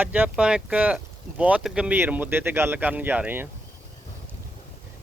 ਅੱਜ ਆਪਾਂ ਇੱਕ ਬਹੁਤ ਗੰਭੀਰ ਮੁੱਦੇ ਤੇ ਗੱਲ ਕਰਨ ਜਾ ਰਹੇ ਹਾਂ।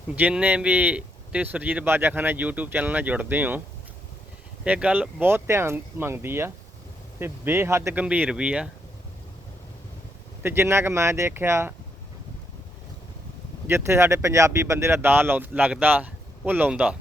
ਜਿੰਨੇ ਵੀ ਤੇ ਸੁਰਜੀਤ ਬਾਜਾਖਾਨਾ YouTube ਚੈਨਲ ਨਾਲ ਜੁੜਦੇ ਹੋ, ਇਹ ਗੱਲ ਬਹੁਤ ਧਿਆਨ ਮੰਗਦੀ ਆ ਤੇ ਬੇਹੱਦ ਗੰਭੀਰ ਵੀ ਆ। ਤੇ ਜਿੰਨਾ ਕਿ ਮੈਂ ਦੇਖਿਆ, ਜਿੱਥੇ ਸਾਡੇ ਪੰਜਾਬੀ ਬੰਦੇ ਦਾ ਦਾ ਲਾਉ- ਲੱਗਦਾ, ਉਹ ਲਾਉਂਦਾ।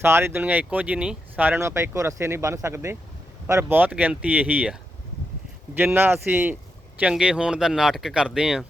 ਸਾਰੀ ਦੁਨੀਆ ਇੱਕੋ ਜੀ ਨਹੀਂ, ਸਾਰਿਆਂ ਨੂੰ ਆਪਾਂ ਇੱਕੋ ਰਸਤੇ ਨਹੀਂ ਬੰਨ ਸਕਦੇ, ਪਰ ਬਹੁਤ ਗਿਣਤੀ ਇਹੀ ਆ। ਜਿੰਨਾ ਅਸੀਂ ਚੰਗੇ ਹੋਣ ਦਾ ਨਾਟਕ ਕਰਦੇ ਆ।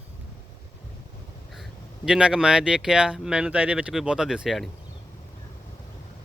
ਜਿੰਨਾ ਕਿ ਮੈਂ ਦੇਖਿਆ, ਮੈਨੂੰ ਤਾਂ ਇਹਦੇ ਵਿੱਚ ਕੋਈ ਬਹੁਤਾ ਦਿਸਿਆ ਨਹੀਂ।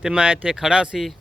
ਤੇ ਮੈਂ ਇੱਥੇ ਖੜਾ ਸੀ,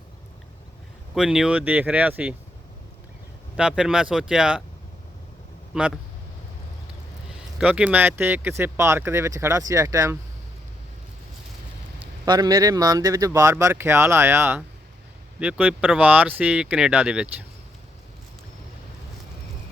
ਕੋਈ ਨਿਊਜ਼ ਦੇਖ ਰਿਹਾ ਸੀ, ਤਾਂ ਫਿਰ ਮੈਂ ਸੋਚਿਆ, ਮੈਂ ਕਿਉਂਕਿ ਮੈਂ ਇੱਥੇ ਕਿਸੇ ਪਾਰਕ ਦੇ ਵਿੱਚ ਖੜਾ ਸੀ ਇਸ ਟਾਈਮ ਪਰ ਮੇਰੇ ਮਨ ਦੇ ਵਿੱਚ ਬਾਰ-ਬਾਰ ਖਿਆਲ ਆਇਆ ਵੀ ਕੋਈ ਪਰਿਵਾਰ ਸੀ ਕੈਨੇਡਾ ਦੇ ਵਿੱਚ।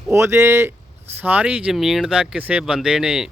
ਉਹਦੇ ਸਾਰੀ ਜ਼ਮੀਨ ਦਾ ਕਿਸੇ ਬੰਦੇ ਨੇ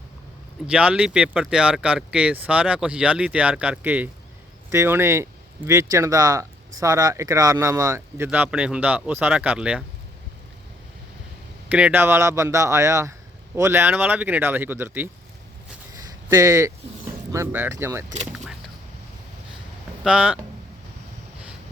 ਜਾਲੀ ਪੇਪਰ ਤਿਆਰ ਕਰਕੇ, ਸਾਰਾ ਕੁਝ ਜਾਲੀ ਤਿਆਰ ਕਰਕੇ ਤੇ ਉਹਨੇ ਵੇਚਣ ਦਾ ਸਾਰਾ ਇਕਰਾਰਨਾਮਾ ਜਿੱਦਾਂ ਆਪਣੇ ਹੁੰਦਾ, ਉਹ ਸਾਰਾ ਕਰ ਲਿਆ। ਕੈਨੇਡਾ ਵਾਲਾ ਬੰਦਾ ਆਇਆ, ਉਹ ਲੈਣ ਵਾਲਾ ਵੀ ਕੈਨੇਡਾ ਵਾਲਾ ਸੀ ਕੁਦਰਤੀ। ਤੇ ਮੈਂ ਬੈਠ ਜਾਵਾਂ ਇੱਥੇ ਇੱਕ ਮਿੰਟ। ਤਾਂ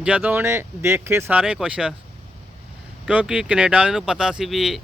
ਜਦੋਂ ਉਹਨੇ ਦੇਖੇ ਸਾਰੇ ਕੁਝ ਕਿਉਂਕਿ ਕੈਨੇਡਾ ਵਾਲੇ ਨੂੰ ਪਤਾ ਸੀ ਵੀ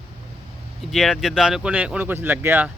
ਜਿਹੜਾ ਜਿੱਦਾਂ ਦੇ ਕੋਨੇ ਉਹਨੂੰ ਕੁਝ ਲੱਗਿਆ,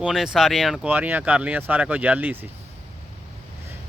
ਉਹਨੇ ਸਾਰੀਆਂ ਇਨਕੁਆਰੀਆਂ ਕਰ ਲਈਆਂ, ਸਾਰਾ ਕੁਝ ਜਾਲੀ ਸੀ।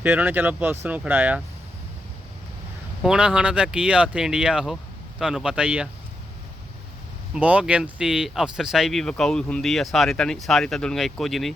ਫਿਰ ਉਹਨੇ ਚਲੋ ਪੁਲਿਸ ਨੂੰ ਫੜਾਇਆ। ਹੋਣਾ ਹਾਣਾ ਤਾਂ ਕੀ ਆ ਉੱਥੇ ਇੰਡੀਆ ਉਹ, ਤੁਹਾਨੂੰ ਪਤਾ ਹੀ ਆ। ਬਹੁਤ ਗਿਣਤੀ ਅਫਸਰਸ਼ਾਹੀ ਵੀ ਵਿਕਾਊ ਹੁੰਦੀ ਆ, ਸਾਰੇ ਤਾਂ ਨਹੀਂ ਸਾਰੀ ਤਾਂ ਦੁਨੀਆ ਇੱਕੋ ਜਿਹੀ ਨਹੀਂ।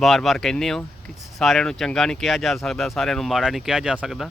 ਬਾਰ-ਬਾਰ ਕਹਿੰਦੇ ਹੋ ਕਿ ਸਾਰਿਆਂ ਨੂੰ ਚੰਗਾ ਨਹੀਂ ਕਿਹਾ ਜਾ ਸਕਦਾ, ਸਾਰਿਆਂ ਨੂੰ ਮਾੜਾ ਨਹੀਂ ਕਿਹਾ ਜਾ ਸਕਦਾ।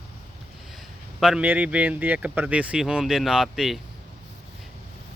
ਪਰ ਮੇਰੀ ਬੇਨਤੀ ਇੱਕ ਪਰਦੇਸੀ ਹੋਣ ਦੇ ਨਾਤੇ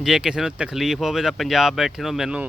ਜੇ ਕਿਸੇ ਨੂੰ ਤਕਲੀਫ ਹੋਵੇ ਤਾਂ ਪੰਜਾਬ ਬੈਠੇ ਨੂੰ ਮੈਨੂੰ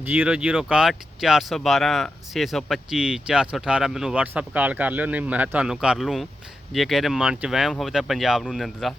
0061 412 625 418 ਮੈਨੂੰ WhatsApp ਕਾਲ ਕਰ ਲਿਓ, ਨਹੀਂ ਮੈਂ ਤੁਹਾਨੂੰ ਕਰ ਲੂੰ। ਜੇ ਕਿਸੇ ਦੇ ਮਨ 'ਚ ਵਹਿਮ ਹੋਵੇ ਤਾਂ ਪੰਜਾਬ ਨੂੰ ਨਿੰਦਦਾ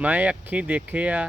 ਮੈਂ ਇਹ ਅੱਖੀਂ ਦੇਖੇ ਆ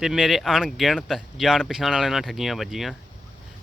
ਤੇ ਮੇਰੇ ਅਣਗਿਣਤ ਜਾਣ ਪਛਾਣ ਵਾਲਿਆਂ ਨਾਲ ਠੱਗੀਆਂ ਵੱਜੀਆਂ।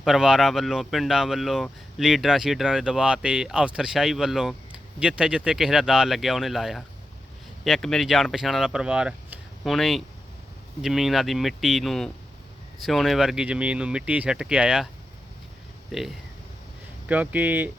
ਪਰਿਵਾਰਾਂ ਵੱਲੋਂ, ਪਿੰਡਾਂ ਵੱਲੋਂ, ਲੀਡਰਾਂ ਸ਼ੀਡਰਾਂ ਦੇ ਦਬਾਅ ਤੇ ਅਫਸਰਸ਼ਾਹੀ ਵੱਲੋਂ ਜਿੱਥੇ ਜਿੱਥੇ ਕਿਸੇ ਦਾ ਦਾ ਲੱਗਿਆ ਉਹਨੇ ਲਾਇਆ। ਇੱਕ ਮੇਰੀ ਜਾਣ ਪਛਾਣ ਵਾਲਾ ਪਰਿਵਾਰ ਹੁਣੇ ਹੀ ਜ਼ਮੀਨ ਆਦੀ ਮਿੱਟੀ ਨੂੰ, ਸਿਉਣੇ ਵਰਗੀ ਜ਼ਮੀਨ ਨੂੰ ਮਿੱਟੀ ਛੱਟ ਕੇ ਆਇਆ। ਤੇ ਕਿਉਂਕਿ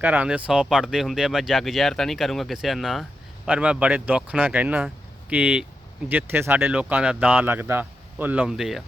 ਘਰਾਂ ਦੇ 100 ਪੜਦੇ ਹੁੰਦੇ ਆ, ਮੈਂ ਜੱਗ ਜ਼ਹਿਰ ਤਾਂ ਨਹੀਂ ਕਰੂੰਗਾ ਕਿਸੇ ਦਾ ਨਾਂ, ਪਰ ਮੈਂ ਬੜੇ ਦੁੱਖ ਨਾਲ ਕਹਿਣਾ ਕਿ ਜਿੱਥੇ ਸਾਡੇ ਲੋਕਾਂ ਦਾ ਦਾ ਲੱਗਦਾ, ਉਹ ਲਾਉਂਦੇ ਆ।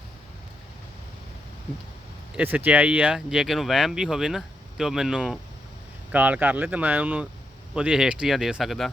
ਇਹ ਸੱਚਾਈ ਆ, ਜੇ ਕਿ ਨੂੰ ਵਹਿਮ ਵੀ ਹੋਵੇ ਨਾ, ਤੇ ਉਹ ਮੈਨੂੰ ਕਾਲ ਕਰ ਲੇ ਤੇ ਮੈਂ ਉਹਨੂੰ ਉਹਦੀ ਹਿਸਟਰੀਆਂ ਦੇ ਸਕਦਾ।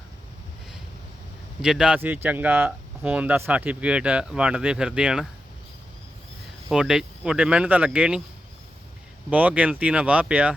ਜਿੱਦਾਂ ਅਸੀਂ ਚੰਗਾ ਹੋਣ ਦਾ ਸਰਟੀਫਿਕੇਟ ਵੰਡਦੇ ਫਿਰਦੇ ਹਨ। ਓਡੇ ਓਡੇ ਮੈਨੂੰ ਤਾਂ ਲੱਗੇ ਨਹੀਂ ਬਹੁਤ ਗਿਣਤੀ ਨਾਲ ਵਾਹ ਪਿਆ।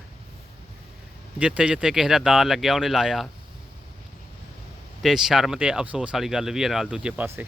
ਜਿੱਥੇ ਜਿੱਥੇ ਕਿਸੇ ਦਾ ਦਾ ਲੱਗਿਆ, ਉਹਨੇ ਲਾਇਆ। ਤੇ ਸ਼ਰਮ ਤੇ ਅਫਸੋਸ ਵਾਲੀ ਗੱਲ ਵੀ ਹੈ ਨਾਲ ਦੂਜੇ ਪਾਸੇ।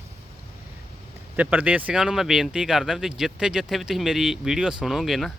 ਤੇ ਪ੍ਰਦੇਸੀਆਂ ਨੂੰ ਮੈਂ ਬੇਨਤੀ ਕਰਦਾ ਵੀ ਜਿੱਥੇ ਜਿੱਥੇ ਵੀ ਤੁਸੀਂ ਮੇਰੀ ਵੀਡੀਓ ਸੁਣੋਗੇ ਨਾ,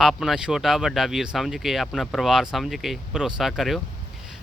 ਆਪਣਾ ਛੋਟਾ ਵੱਡਾ ਵੀਰ ਸਮਝ ਕੇ, ਆਪਣਾ ਪਰਿਵਾਰ ਸਮਝ ਕੇ ਭਰੋਸਾ ਕਰਿਓ।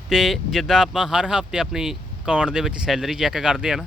ਤੇ ਜਿੱਦਾਂ ਆਪਾਂ ਹਰ ਹਫ਼ਤੇ ਆਪਣੀ ਅਕਾਊਂਟ ਦੇ ਵਿੱਚ ਸੈਲਰੀ ਚੈੱਕ ਕਰਦੇ ਆ ਨਾ,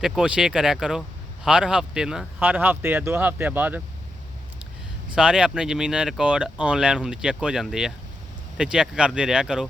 ਤੇ ਕੋਸ਼ਿਸ਼ ਕਰਿਆ ਕਰੋ, ਹਰ ਹਫ਼ਤੇ ਨਾ, ਹਰ ਹਫ਼ਤੇ ਜਾਂ ਦੋ ਹਫਤਿਆਂ ਬਾਅਦ ਸਾਰੇ ਆਪਣੇ ਜ਼ਮੀਨਾਂ ਦੇ ਰਿਕਾਰਡ ਆਨਲਾਈਨ ਹੁੰਦੇ, ਚੈੱਕ ਹੋ ਜਾਂਦੇ ਆ, ਤੇ ਚੈੱਕ ਕਰਦੇ ਰਿਹਾ ਕਰੋ।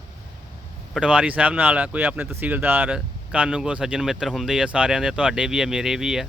ਪਟਵਾਰੀ ਸਾਹਿਬ ਨਾਲ ਕੋਈ ਆਪਣੇ ਤਹਿਸੀਲਦਾਰ ਕਾਨੂੰਗੋ ਸੱਜਣ ਮਿੱਤਰ ਹੁੰਦੇ ਆ, ਸਾਰਿਆਂ ਦੇ, ਤੁਹਾਡੇ ਵੀ ਆ, ਮੇਰੇ ਵੀ ਆ,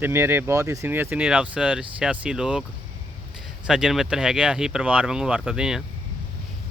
ਤੇ ਮੇਰੇ ਬਹੁਤ ਹੀ ਸੀਨੀਅਰ ਸੀਨੀਅਰ ਅਫਸਰ ਸਿਆਸੀ ਲੋਕ, ਸੱਜਣ ਮਿੱਤਰ ਹੈਗੇ ਆ, ਅਸੀਂ ਪਰਿਵਾਰ ਵਾਂਗੂ ਵਰਤਦੇ ਆ।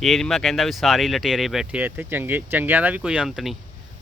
ਇਹ ਨਹੀਂ ਮੈਂ ਕਹਿੰਦਾ ਵੀ ਸਾਰੇ ਲਟੇਰੇ ਬੈਠੇ ਆ ਇੱਥੇ, ਚੰਗੇ, ਚੰਗਿਆਂ ਦਾ ਵੀ ਕੋਈ ਅੰਤ ਨਹੀਂ।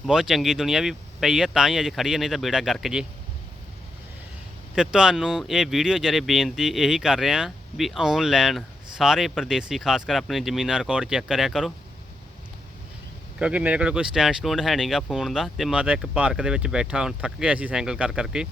ਬਹੁਤ ਚੰਗੀ ਦੁਨੀਆ ਵੀ ਪਈ ਹੈ ਤਾਂ ਹੀ ਅੱਜ ਖੜੀ ਹੈ ਨਹੀਂ ਤਾਂ ਬੇੜਾ ਗਰਕ ਜੇ। ਤੇ ਤੁਹਾਨੂੰ ਇਹ ਵੀਡੀਓ ਜਰੇ ਬੇਨਤੀ ਇਹੀ ਕਰ ਰਿਹਾ ਵੀ ਆਨਲਾਈਨ ਸਾਰੇ ਪਰਦੇਸੀ, ਖਾਸ ਕਰ ਆਪਣੀ ਜ਼ਮੀਨਾਂ ਰਿਕਾਰਡ ਚੈੱਕ ਕਰਿਆ ਕਰੋ। ਕਿਉਂਕਿ ਮੇਰੇ ਕੋਲ ਕੋਈ ਸਟੈਂਡ ਸਟੂਡ ਹੈ ਨਹੀਂਗਾ ਫੋਨ ਦਾ, ਤੇ ਮੈਂ ਤਾਂ ਇੱਕ ਪਾਰਕ ਦੇ ਵਿੱਚ ਬੈਠਾ, ਹੁਣ ਥੱਕ ਗਿਆ ਸੀ ਸਾਈਕਲ ਕਰ ਕਰਕੇ।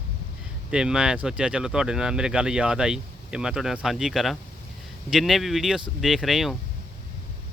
ਤੇ ਮੈਂ ਸੋਚਿਆ, ਚਲੋ ਤੁਹਾਡੇ ਨਾਲ ਮੇਰੇ ਗੱਲ ਯਾਦ ਆਈ, ਤੇ ਮੈਂ ਤੁਹਾਡੇ ਨਾਲ ਸਾਂਝੀ ਕਰਾਂ। ਜਿੰਨੇ ਵੀ ਵੀਡੀਓ ਦੇਖ ਰਹੇ ਹੋ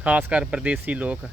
ਖਾਸ ਕਰ ਪਰਦੇਸੀ ਲੋਕ,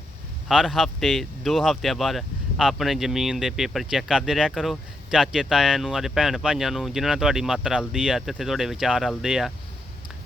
ਹਰ ਹਫ਼ਤੇ, ਦੋ ਹਫਤਿਆਂ ਬਾਅਦ ਆਪਣੇ ਜ਼ਮੀਨ ਦੇ ਪੇਪਰ ਚੈੱਕ ਕਰਦੇ ਰਿਹਾ ਕਰੋ। ਚਾਚੇ ਤਾਇਆਂ ਨੂੰ ਅਤੇ ਭੈਣ ਭਾਈਆਂ ਨੂੰ, ਜਿਨ੍ਹਾਂ ਨਾਲ ਤੁਹਾਡੀ ਮੱਤ ਰਲਦੀ ਆ ਤੇ ਇੱਥੇ ਤੁਹਾਡੇ ਵਿਚਾਰ ਰਲਦੇ ਆ,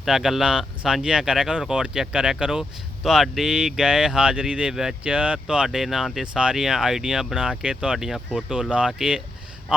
ਤਾਂ ਗੱਲਾਂ ਸਾਂਝੀਆਂ ਕਰਿਆ ਕਰੋ, ਰਿਕਾਰਡ ਚੈੱਕ ਕਰਿਆ ਕਰੋ। ਤੁਹਾਡੀ ਗਏ ਹਾਜ਼ਰੀ ਦੇ ਵਿੱਚ ਤੁਹਾਡੇ ਨਾਂ ਤੇ ਸਾਰੀਆਂ ਆਈਡੀਆਂ ਬਣਾ ਕੇ, ਤੁਹਾਡੀਆਂ ਫੋਟੋ ਲਾ ਕੇ,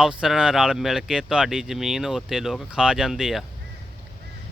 ਅਫਸਰਾਂ ਨਾਲ ਰਲ ਮਿਲ ਕੇ ਤੁਹਾਡੀ ਜ਼ਮੀਨ ਉੱਥੇ ਲੋਕ ਖਾ ਜਾਂਦੇ ਆ।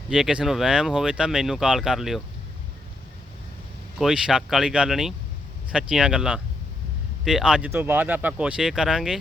ਜੇ ਕਿਸੇ ਨੂੰ ਵਹਿਮ ਹੋਵੇ ਤਾਂ ਮੈਨੂੰ ਕਾਲ ਕਰ ਲਿਓ। ਕੋਈ ਸ਼ੱਕ ਵਾਲੀ ਗੱਲ ਨਹੀਂ, ਸੱਚੀਆਂ ਗੱਲਾਂ। ਤੇ ਅੱਜ ਤੋਂ ਬਾਅਦ ਆਪਾਂ ਕੋਸ਼ਿਸ਼ ਕਰਾਂਗੇ,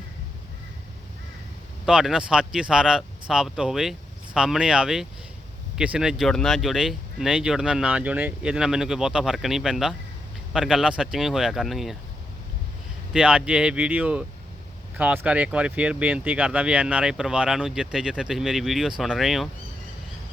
ਤੁਹਾਡੇ ਨਾਲ ਸੱਚ ਹੀ ਸਾਰਾ ਸਾਬਤ ਹੋਵੇ, ਸਾਹਮਣੇ ਆਵੇ, ਕਿਸੇ ਨੇ ਜੁੜਨਾ ਜੁੜੇ, ਨਹੀਂ ਜੁੜਨਾ ਨਾ ਜੁੜੇ, ਇਹਦੇ ਨਾਲ ਮੈਨੂੰ ਕੋਈ ਬਹੁਤਾ ਫ਼ਰਕ ਨਹੀਂ ਪੈਂਦਾ, ਪਰ ਗੱਲਾਂ ਸੱਚੀਆਂ ਹੀ ਹੋਇਆ ਕਰਨਗੀਆਂ। ਤੇ ਅੱਜ ਇਹ ਵੀਡੀਓ ਖਾਸ ਕਰ ਇੱਕ ਵਾਰੀ ਫੇਰ ਬੇਨਤੀ ਕਰਦਾ ਵੀ ਐਨ ਆਰ ਆਈ ਪਰਿਵਾਰਾਂ ਨੂੰ ਜਿੱਥੇ ਜਿੱਥੇ ਤੁਸੀਂ ਮੇਰੀ ਵੀਡੀਓ ਸੁਣ ਰਹੇ ਹੋ,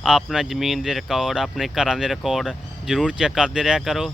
ਆਪਣਾ ਜ਼ਮੀਨ ਦੇ ਰਿਕਾਰਡ ਆਪਣੇ ਘਰਾਂ ਦੇ ਰਿਕਾਰਡ ਜ਼ਰੂਰ ਚੈੱਕ ਕਰਦੇ ਰਿਹਾ ਕਰੋ।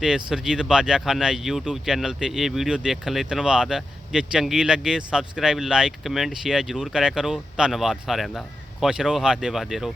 ਤੇ ਸੁਰਜੀਤ ਬਾਜਾਖਾਨਾ YouTube ਚੈਨਲ ਤੇ ਇਹ ਵੀਡੀਓ ਦੇਖਣ ਲਈ ਧੰਨਵਾਦ। ਜੇ ਚੰਗੀ ਲੱਗੇ ਸਬਸਕ੍ਰਾਈਬ ਲਾਈਕ ਕਮੈਂਟ ਸ਼ੇਅਰ ਜ਼ਰੂਰ ਕਰਿਆ ਕਰੋ। ਧੰਨਵਾਦ ਸਾਰਿਆਂ ਦਾ। ਖੁਸ਼ ਰਹੋ ਹੱਸਦੇ ਵਸਦੇ ਰਹੋ।